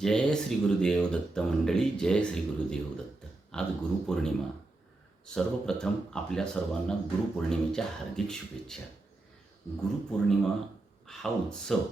जय श्री गुरुदेव दत्त मंडळी जय श्री गुरुदेव दत्त आज गुरुपौर्णिमा. सर्वप्रथम आपल्या सर्वांना गुरुपौर्णिमेच्या हार्दिक शुभेच्छा. गुरुपौर्णिमा हा उत्सव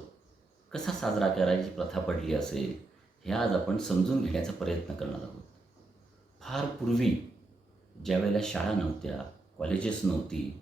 कसा साजरा करायची प्रथा पडली असेल हे आज आपण समजून घेण्याचा प्रयत्न करणार आहोत. फार पूर्वी ज्यावेळेला शाळा नव्हत्या कॉलेजेस नव्हती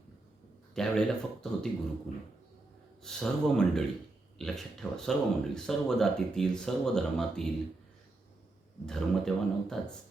त्यावेळेला फक्त होती गुरुकुल. सर्व मंडळी लक्षात ठेवा. सर्व मंडळी सर्व जातीतील सर्व धर्मातील धर्म तेव्हा नव्हताच.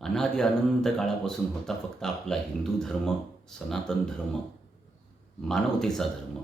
अनादि अनंत काळापासून होता फक्त आपला हिंदू धर्म सनातन धर्म मानवतेचा धर्म.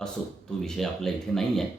असो तो विषय आपल्या इथे नाही आहे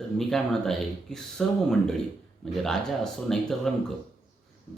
तर मी काय म्हणत आहे की सर्व मंडळी म्हणजे राजा असो नाहीतर रंक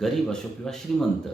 गरीब असो किंवा श्रीमंत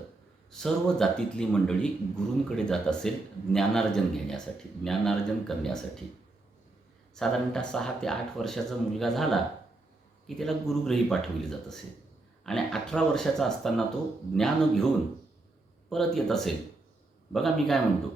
सर्व जातीतली मंडळी गुरूंकडे जात असेल ज्ञानार्जन घेण्यासाठी ज्ञानार्जन करण्यासाठी. साधारणतः सहा ते आठ वर्षाचा मुलगा झाला की त्याला गुरुग्रही पाठवली जात असे. आणि अठरा वर्षाचा असताना तो ज्ञान घेऊन परत येत असेल बघा मी काय म्हणतो.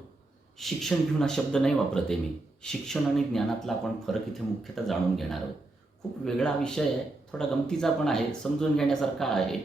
शिक्षण घेऊन हा शब्द नाही वापरते मी. शिक्षण आणि ज्ञानातला आपण फरक इथे मुख्यतः जाणून घेणार आहोत. खूप वेगळा विषय आहे थोडा गमतीचा पण आहे समजून घेण्यासारखा आहे.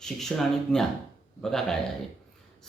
शिक्षण आणि ज्ञान बघा काय आहे.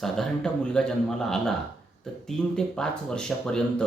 साधारणतः मुलगा जन्माला आला तर तीन ते पाच वर्षापर्यंत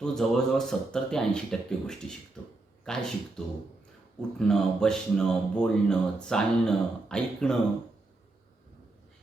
तो जवळजवळ सत्तर ते ऐंशी टक्के गोष्टी शिकतो. काय शिकतो? उठणं बसणं बोलणं चालणं ऐकणं.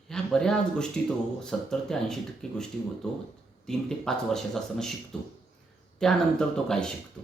ह्या बऱ्याच गोष्टी तो सत्तर ते ऐंशी टक्के गोष्टी होतो तीन ते पाच वर्षाचा असताना शिकतो. त्यानंतर तो काय शिकतो?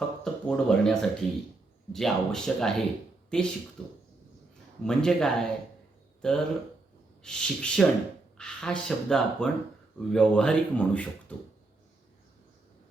फक्त पोट भरण्यासाठी जे आवश्यक आहे ते शिकतो. म्हणजे काय? तर शिक्षण हा शब्द आपण व्यवहारिक म्हणू शकतो.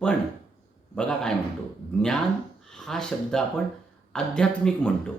पण बघा काय म्हणतो. ज्ञान हा शब्द आपण आध्यात्मिक म्हणतो.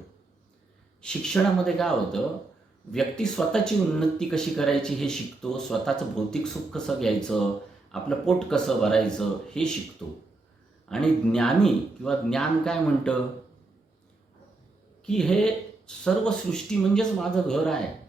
शिक्षणामध्ये काय होतं? व्यक्ती स्वतःची उन्नती कशी करायची हे शिकतो. स्वतःचं भौतिक सुख कसं घ्यायचं? आपलं पोट कसं भरायचं हे शिकतो. आणि ज्ञानी किंवा ज्ञान काय म्हणतं? की हे सर्व सृष्टी म्हणजेच माझं घर आहे.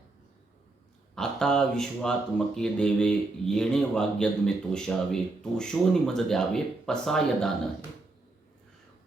आता विश्वात मके देवे येणे वाग्यद्मे तोषावे तोषोनी मज द्यावे पसाय दान हे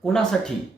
कोणासाठी?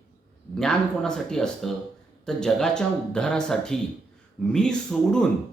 ज्ञान कोणासाठी असतं? तर जगाच्या उद्धारासाठी मी सोडून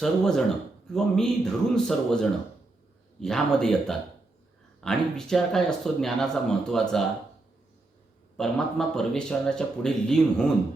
सर्वजण किंवा मी धरून सर्वजण ह्यामध्ये येतात. आणि विचार काय असतो? ज्ञानाचा महत्त्वाचा. परमात्मा परमेश्वराच्या पुढे लीन होऊन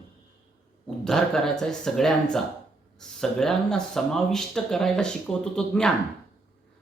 उद्धार करायचा आहे सगळ्यांचा. सगळ्यांना समाविष्ट करायला शिकवतो तो ज्ञान.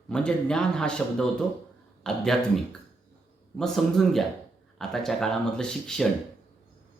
म्हणजे ज्ञान हा शब्द होतो आध्यात्मिक. मग समजून घ्या. आताच्या काळामधलं शिक्षण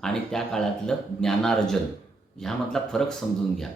आणि त्या काळातलं ज्ञानार्जन ह्यामधला फरक समजून घ्या.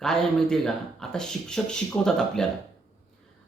काय आहे माहिती आहे का? आता शिक्षक शिकवतात आपल्याला.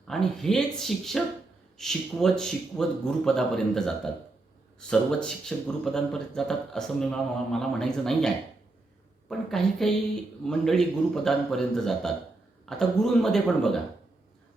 आणि हेच शिक्षक शिकवत शिकवत गुरुपदापर्यंत जातात. सर्वच शिक्षक गुरुपदांपर्यंत जातात असं मी मला मला म्हणायचं नाही आहे पण काही काही मंडळी गुरुपदांपर्यंत जातात. आता गुरूंमध्ये पण बघा.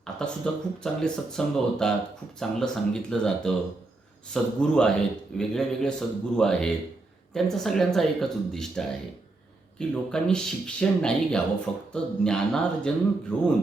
आता सुद्धा खूप चांगले सत्संग होतात खूप चांगलं सांगितलं जातं. सद्गुरू आहेत वेगळे वेगळे सद्गुरू आहेत. त्यांचा सगळ्यांचा एकच उद्दिष्ट आहे की लोकांनी शिक्षण नाही घ्यावं फक्त ज्ञानार्जन घेऊन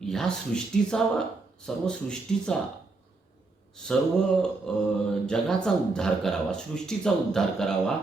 ह्या सृष्टीचा सर्व सृष्टीचा सर्व जगाचा उद्धार करावा सृष्टीचा उद्धार करावा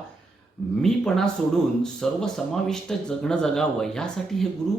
मीपणा सोडून सर्व समाविष्ट जगणं जगावं ह्यासाठी हे गुरु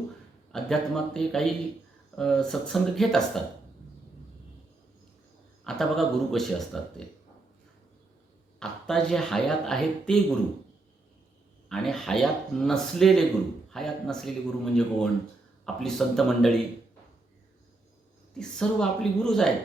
अध्यात्मात ते काही सत्संग घेत असतात. आता बघा गुरु कसे असतात ते. आत्ता जे हयात आहेत ते गुरु आणि हयात नसलेले गुरु. हयात नसलेले गुरु म्हणजे कोण? आपली संत मंडळी. ती सर्व आपली गुरुज आहेत.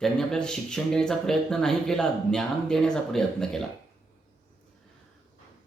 त्यांनी आपल्याला शिक्षण देण्याचा प्रयत्न नाही केला ज्ञान देण्याचा प्रयत्न केला.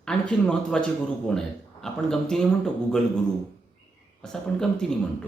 आणखीन महत्त्वाचे गुरु कोण आहेत? आपण गमतीने म्हणतो गुगल गुरु. असं आपण गमतीने म्हणतो.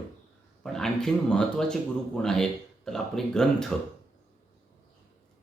पण आणखीन महत्त्वाचे गुरु कोण आहेत? तर आपले ग्रंथ.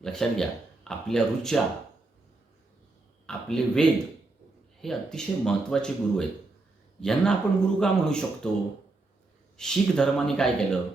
लक्षात घ्या आपल्या रुच्या आपले वेद हे अतिशय महत्त्वाचे गुरु आहेत. यांना आपण गुरु का म्हणू शकतो. शीख धर्माने काय केलं?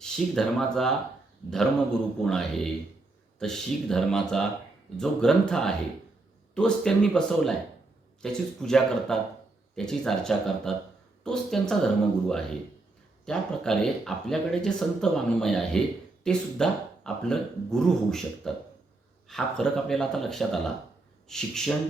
शीख धर्माचा धर्मगुरू कोण आहे? तर शीख धर्माचा जो ग्रंथ आहे तोच त्यांनी बसवला आहे त्याचीच पूजा करतात त्याचीच अर्चा करतात. तोच त्यांचा धर्मगुरू आहे. त्या प्रकारे आपल्याकडे जे संत वाङ्मय आहे ते सुद्धा आपलं गुरु होऊ शकतात. हा फरक आपल्याला आता लक्षात आला. शिक्षण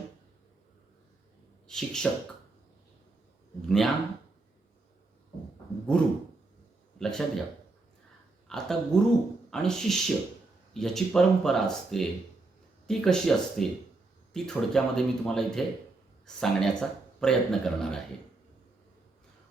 शिक्षक ज्ञान गुरु. लक्षात घ्या. आता गुरु आणि शिष्य याची परंपरा असते ती कशी असते? ती थोडक्यामध्ये मी तुम्हाला इथे सांगण्याचा प्रयत्न करणार आहे.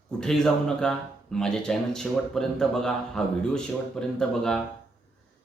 कुठेही जाऊ नका माझे चॅनल शेवटपर्यंत बघा हा व्हिडिओ शेवटपर्यंत बघा.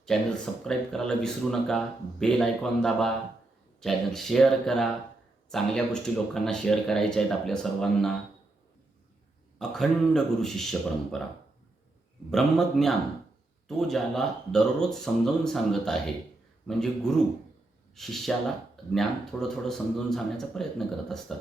चॅनल सबस्क्राईब करायला विसरू नका बेल आयकॉन दाबा चॅनल शेअर करा. चांगल्या गोष्टी लोकांना शेअर करायच्या आहेत आपल्या सर्वांना. अखंड गुरु शिष्य परंपरा. ब्रह्मज्ञान तो ज्याला दररोज समजावून सांगत आहे म्हणजे गुरु शिष्याला ज्ञान थोडं थोडं समजून सांगण्याचा प्रयत्न करत असतात.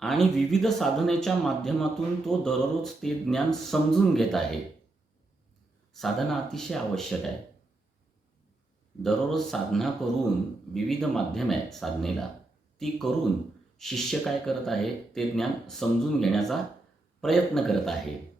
आणि विविध साधनेच्या माध्यमातून तो दररोज ते ज्ञान समजून घेत आहे. साधना अतिशय आवश्यक आहे. दररोज साधना करून विविध माध्यम आहेत साधनेला. ती करून शिष्य काय करत आहे? ते ज्ञान समजून घेण्याचा प्रयत्न करत आहे.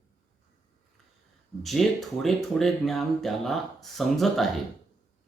जे थोडे थोडे ज्ञान त्याला समजत आहे.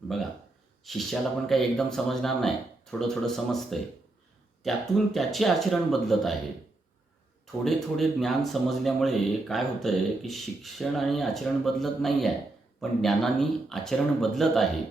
बघा शिष्याला पण काही एकदम समजणार नाही. थोडं थोडं समजतंय. त्यातून त्याचे आचरण बदलत आहे. थोडे थोडे ज्ञान समजल्यामुळे काय होतंय की शिक्षण आणि आचरण बदलत नाही आहे पण ज्ञानाने आचरण बदलत आहे.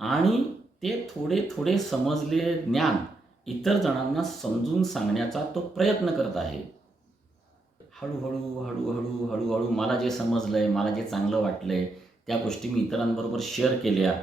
आणि ते थोडे थोडे समजले ज्ञान इतर जणांना समजून सांगण्याचा तो प्रयत्न करत आहे. हळूहळू हळूहळू हळूहळू मला जे समजलंय मला जे चांगलं वाटलंय या गोष्टी मी इतरांबरोबर शेअर केल्या.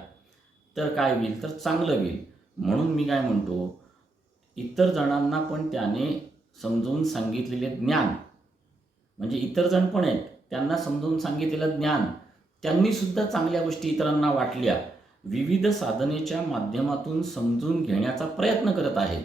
तर काय होईल? तर चांगलं होईल. म्हणून मी काय म्हणतो इतर जणांना पण त्याने समजवून सांगितलेले ज्ञान म्हणजे इतर जण पण आहेत त्यांना समजवून सांगितलेलं ज्ञान त्यांनीसुद्धा चांगल्या गोष्टी इतरांना वाटल्या. विविध साधनेच्या माध्यमातून समजून घेण्याचा प्रयत्न करत आहेत.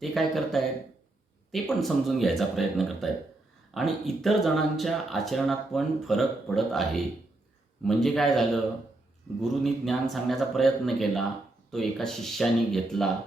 ते काय करतायत? ते पण समजून घ्यायचा प्रयत्न करतायत. आणि इतर जणांच्या आचरणात पण फरक पडत आहे. म्हणजे काय झालं? गुरुनी ज्ञान सांगण्याचा प्रयत्न केला. तो एका शिष्याने घेतला.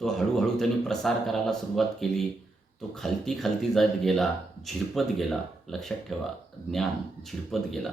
तो हळूहळू त्यांनी प्रसार करायला सुरुवात केली. तो खालती खालती जात गेला. झिरपत गेला. लक्षात ठेवा ज्ञान झिरपत गेला.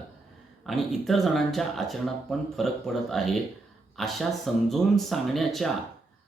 आणि इतर जणांच्या आचरणात पण फरक पडत आहे. अशा समजून सांगण्याच्या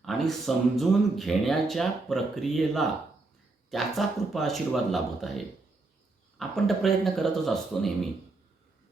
आणि समजून घेण्याच्या प्रक्रियेला त्याचा कृपा आशीर्वाद लाभत आहे. आपण तर प्रयत्न करतच असतो नेहमी.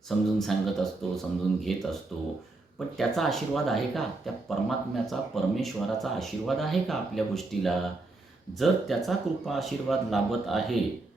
समजून सांगत असतो समजून घेत असतो. पण त्याचा आशीर्वाद आहे का? त्या परमात्म्याचा परमेश्वराचा आशीर्वाद आहे का आपल्या गोष्टीला? जर त्याचा कृपा आशीर्वाद लाभत आहे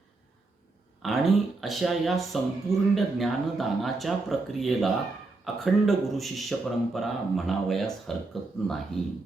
आणि अशा या संपूर्ण ज्ञानदानाच्या प्रक्रियेला अखंड गुरु शिष्य परंपरा म्हणावयास हरकत नाही.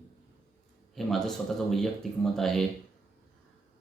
हे माझं स्वतःचं वैयक्तिक मत आहे.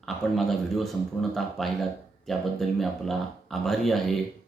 आपण माझा व्हिडिओ संपूर्णतः पाहिला त्याबद्दल मी आपला आभारी आहे.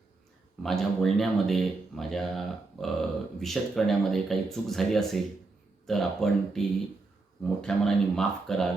माझ्या बोलण्यामध्ये माझ्या विशद करण्यामध्ये काही चूक झाली असेल तर आपण ती मोठ्या मनाने माफ कराल.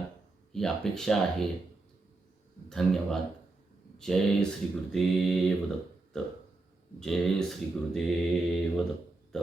ही अपेक्षा आहे. धन्यवाद. जय श्री गुरुदेव दत्त. जय श्री गुरुदेव दत्त.